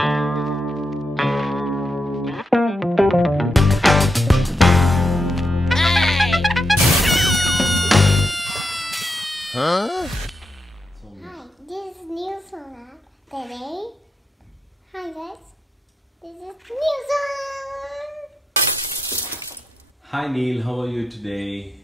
Hi, this is NeelZone. Today, hi guys, this is Neil Sona. Hi Neel, how are you today?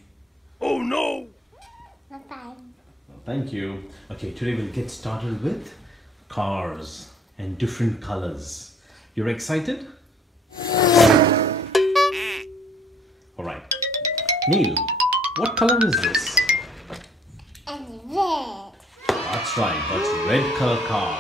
Oh, I'm fine. Thank you. Okay, today we'll get started with cars and different colors. You're excited? Alright. Neel, what color is this? And red. That's right, that's red color car.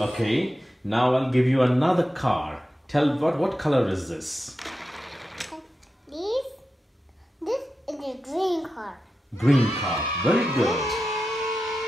Okay, now I'll give you another car. Tell what what color is this? This, this is a green car. Green car. Very good.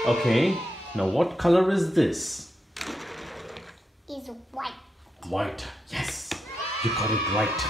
Okay, now what color is this? Is white. White. Yes, you got it right.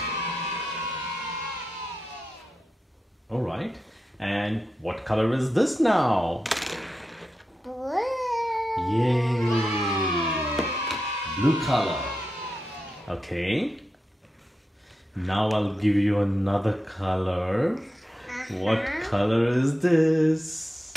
All right. And what color is this now? Blue. Yay! Blue color. Okay. Now I'll give you another color. What uh-huh. color is this?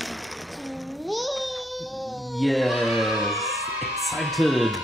Green. Yes, excited.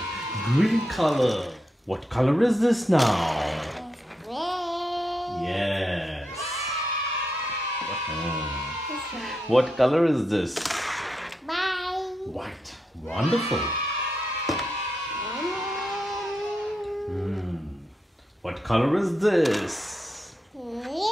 Green color. What color is this now? Red. Yes. Hmm. What color is this? Bye. White. Wonderful. Mm. Hmm. What color is this? Gray.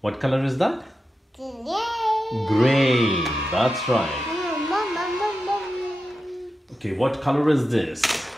What color is that? Gray. Gray. That's right. Mum, mum, mum. Okay, what color is this?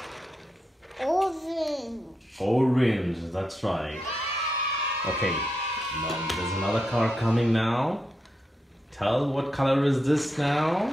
Orange. Orange. That's right. Okay. Now there's another car coming now. Tell what color is this now?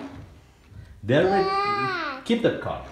There it. Keep that car.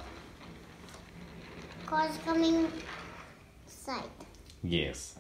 Cars coming side. Yes.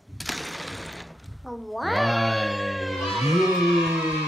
One, Right. Yay.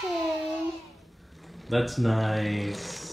two. That's nice.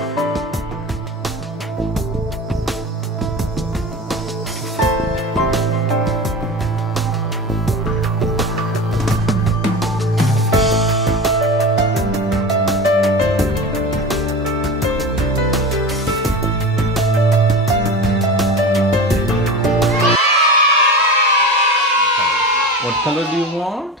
Color do you want?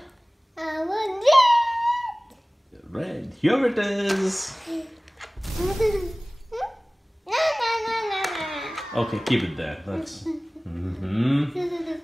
I want Red. Red. Here it is. Okay, keep it there. That's. hmm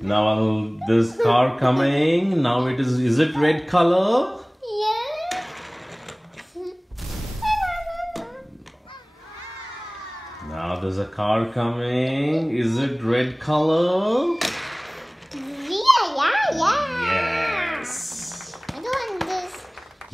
Now I'll, this car coming. Now it is. Is it red color? Yeah. Now there's a car coming. Is it red color?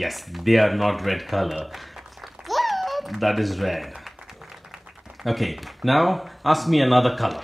Yes, they are not red color. Red. That is red. Okay, now ask me another color.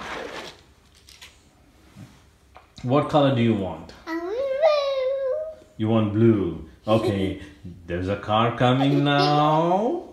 What color do you want? I want You want blue. Okay, there's a car coming now.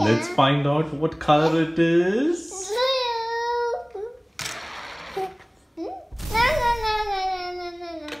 Let's find out what color it is. blue. No, no, no, no, no, no, no.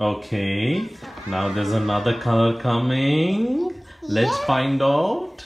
Okay, now there's another color coming. Let's Yeah. find out.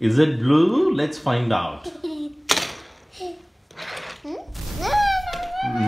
Is it blue? Let's find out.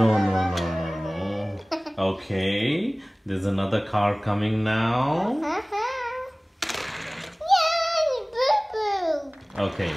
No, no, no, no, no. Okay, there's another car coming now. Okay,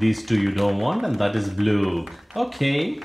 these two you don't want, and that is blue. Okay.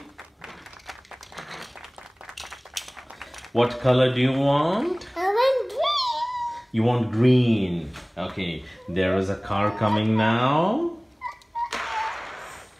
What color do you want? I want green. You want green. Okay, there is a car coming now.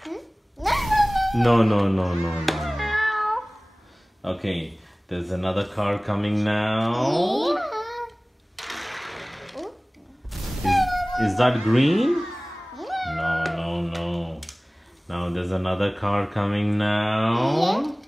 Hmm? No, no, no, no, no. Okay, there's another car coming now. Is, is that green? No, no, no. Now there's another car coming now.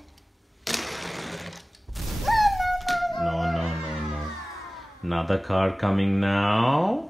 Another car coming now.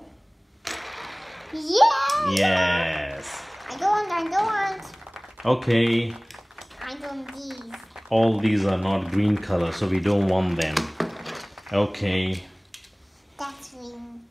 Yes. Yes. I don't want, I don't want. Okay. I don't these. All these are not green color, so we don't want them. Okay. That's green.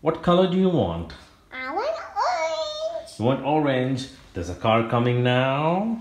What color do you want? I want orange. You want orange? There's a car coming now.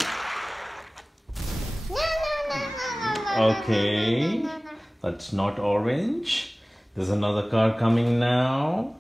No, no, no, no, no, no. Okay. No, no, no. That's not orange. There's another car coming now.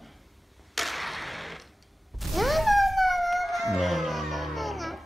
No, no, no, no, No, no, no, no, no.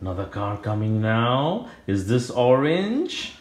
Another car coming now. Is this orange?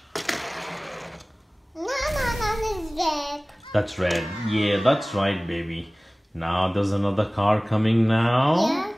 no, no, no, it's red. That's red. Yeah, that's right, baby. Now there's another car coming now. Yeah.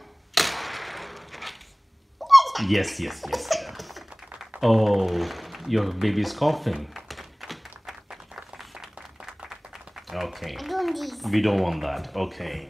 Yes, yes, yes. yeah. Oh, your baby's coughing. Okay. Don't. We don't want that. Okay.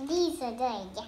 These are there, yes.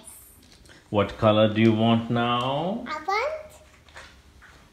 What color do you want now? I want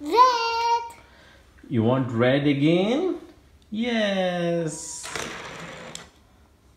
red. You want red again? Yes.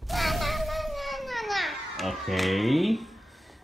No, no, no. Okay.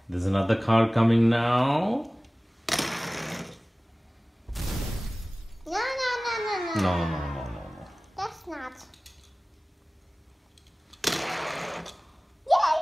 There's another car coming now. No, no, no, no, no. No, no, no, no, no. That's not.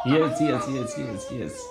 Yes, yes, yes, yes, yes.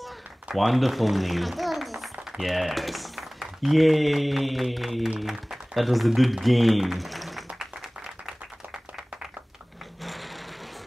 Wonderful, Neel. Yes. Yay! That was a good game.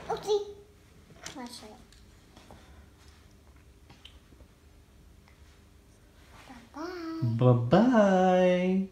Oopsie. What should I? Bye-bye.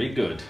Very good.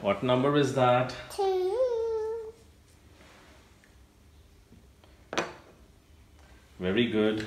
What number is that? Two. Very good.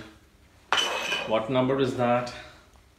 What number is that?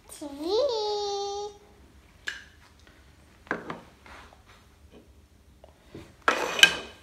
Three.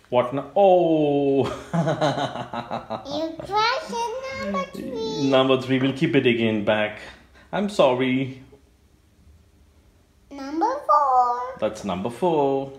What nu- Oh! You it number three. number three. We'll keep it again back. I'm sorry. Number four. That's number four.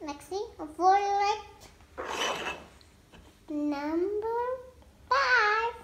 Next thing, four right. Number five.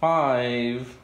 Five.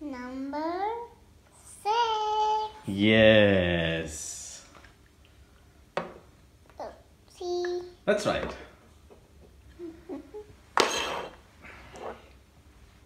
Number six. Yes. Oopsie. That's right.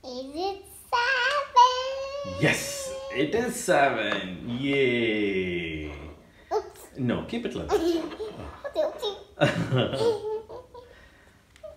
Is it seven? Yes, it is seven. Yay. Oops. No, keep it like. Oopsie, oopsie.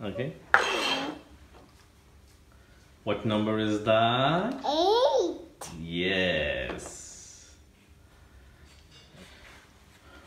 okay. What number is that? Eight. Yes.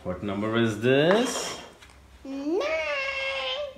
What number is this? Nine.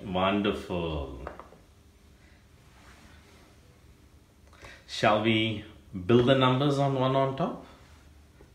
Wonderful. Shall we build the numbers on one on top?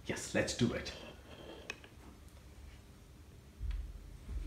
Yes, let's do it.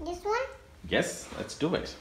This one? Yes, let's do it.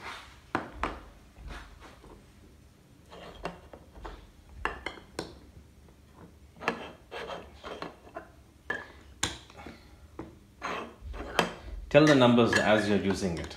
Tell the numbers as you're using it.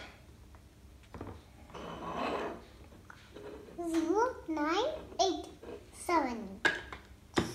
Zero, nine, eight, seven,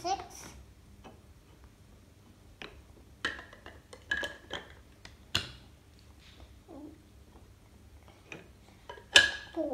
six,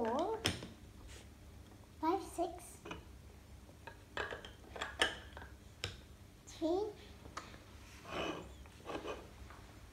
four, five, six, three,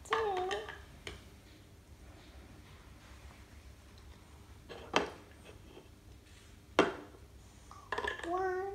two, one.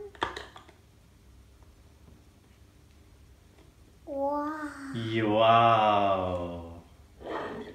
Wow. Wow.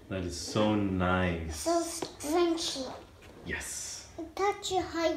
That is so nice. So stretchy. Yes. Touch your.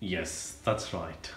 Yes, that's right.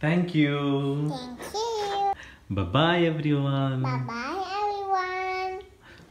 Thank you. Thank you. Bye bye, everyone. Bye bye, everyone.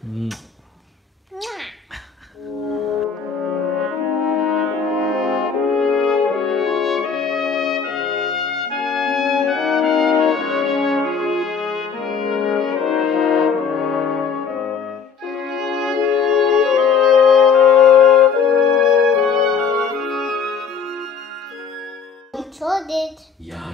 Mm.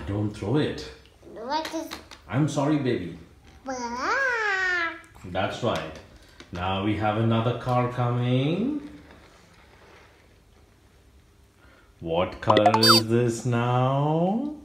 Don't throw it. What is I'm sorry, baby. blah? That's right. Now we have another car coming. What color is this now?